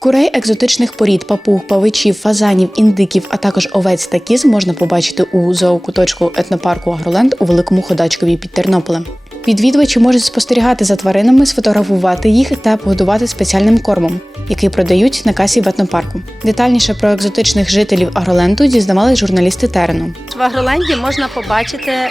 Курей екзотичних порід, папуг, павичів, фазанів, індиків, а також овець та кіз можна побачити у зоокуточку етнопарку Агроленд у Великому Ходачкові під Тернополем. Відвідувачі можуть спостерігати за тваринами, сфотографувати їх та погодувати спеціальним кормом, який продають на касі в етнопарку. Детальніше про екзотичних жителів Агроленду дізнавали журналісти терену. В Агроленді можна побачити е,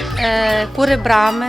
кури брами,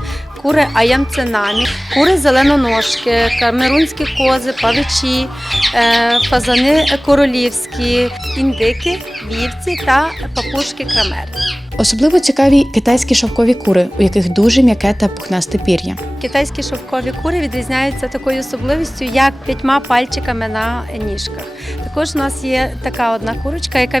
кури аямценамі, кури зеленоножки, камерунські кози, павичі, е, фазани королівські, індики, вівці та папушки крамери. Особливо цікаві китайські шовкові кури, у яких дуже м'яке та пухнасте пір'я. Китайські шовкові кури відрізняються такою особливістю, як п'ятьма пальчиками на ніжках. Також у нас є така одна курочка, яка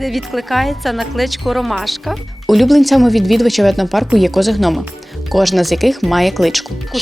відкликається на кличку Ромашка. Улюбленцями відвідувачів етнопарку є кози гноми, кожна з яких має кличку. У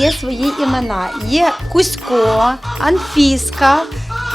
є свої імена. Є Кузько, Анфіска.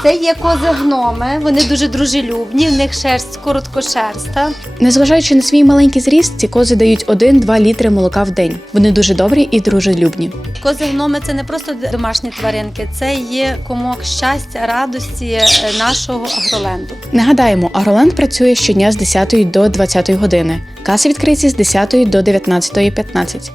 Це є кози гноми. Вони дуже дружелюбні. В них шерсть короткошерста. Незважаючи на свій маленький зріст, ці кози дають 1-2 літри молока в день. Вони дуже добрі і дружелюбні. Кози гноми це не просто домашні тваринки, це є комок щастя, радості е, нашого агроленду. Нагадаємо, Агроленд працює щодня з 10 до 20 години. Каси відкриті з 10 до 19.15.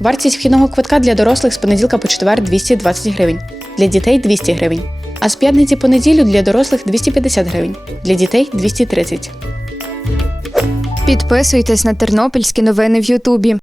Вартість вхідного квитка для дорослих з понеділка по четвер 220 гривень, для дітей 200 гривень. А з п'ятниці по неділю для дорослих 250 гривень, для дітей 230. Підписуйтесь на тернопільські новини в Ютубі.